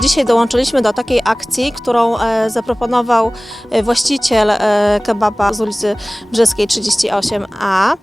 dzisiaj dołączyliśmy do takiej akcji, którą e, zaproponował e, właściciel e, kebaba z ulicy Brzeskiej 38A.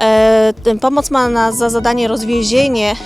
E, ten Pomoc ma na, za zadanie rozwiezienie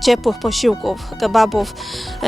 ciepłych posiłków, kebabów,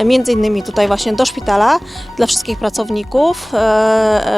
między innymi tutaj właśnie do szpitala dla wszystkich pracowników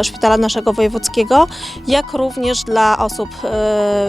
szpitala naszego wojewódzkiego, jak również dla osób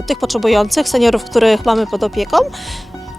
tych potrzebujących, seniorów, których mamy pod opieką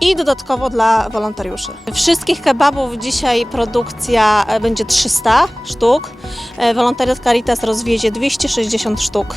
i dodatkowo dla wolontariuszy. Wszystkich kebabów dzisiaj produkcja e, będzie 300 sztuk. E, Wolontariat Caritas rozwiezie 260 sztuk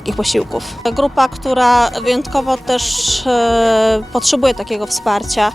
takich posiłków. Grupa, która wyjątkowo też e, potrzebuje takiego wsparcia.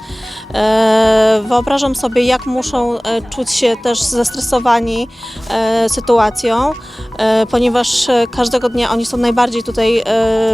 E, wyobrażam sobie, jak muszą e, czuć się też zestresowani e, sytuacją, e, ponieważ e, każdego dnia oni są najbardziej tutaj, e,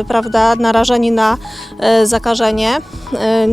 prawda, narażeni na e, zakażenie. E,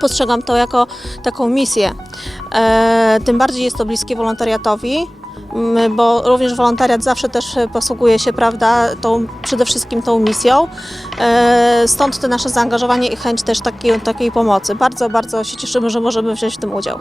Postrzegam to jako taką misję. E, tym bardziej jest to bliskie wolontariatowi, bo również wolontariat zawsze też e, posługuje się, prawda, tą, przede wszystkim tą misją. E, stąd to nasze zaangażowanie i chęć też takiej, takiej pomocy. Bardzo, bardzo się cieszymy, że możemy wziąć w tym udział.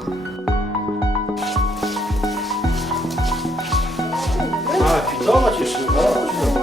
A, filować jeszcze, no.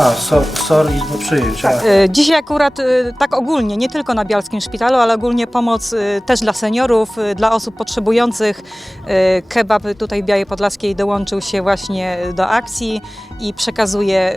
A, SOR, SOR Izbo Przyjęć. a. E, Dzisiaj akurat e, tak ogólnie, nie tylko na Bialskim Szpitalu, ale ogólnie pomoc e, też dla seniorów, e, dla osób potrzebujących. E, Kebab tutaj w Białej Podlaskiej dołączył się właśnie do akcji i przekazuje e,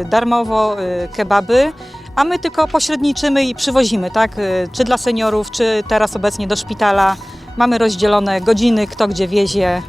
e, darmowo e, kebaby. A my tylko pośredniczymy i przywozimy, tak? E, Czy dla seniorów, czy teraz obecnie do szpitala. Mamy rozdzielone godziny, kto gdzie wiezie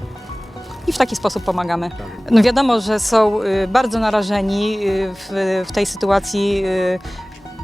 i w taki sposób pomagamy. No wiadomo, że są y, bardzo narażeni y, w, w tej sytuacji. y,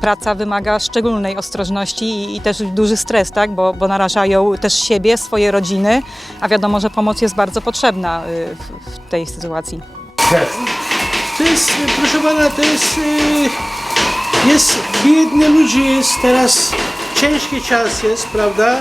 Praca wymaga szczególnej ostrożności i, i też duży stres, tak? bo, bo narażają też siebie, swoje rodziny, a wiadomo, że pomoc jest bardzo potrzebna w, w tej sytuacji. To jest, proszę pana, to jest, jest biedne ludzie, jest teraz ciężki czas jest, prawda?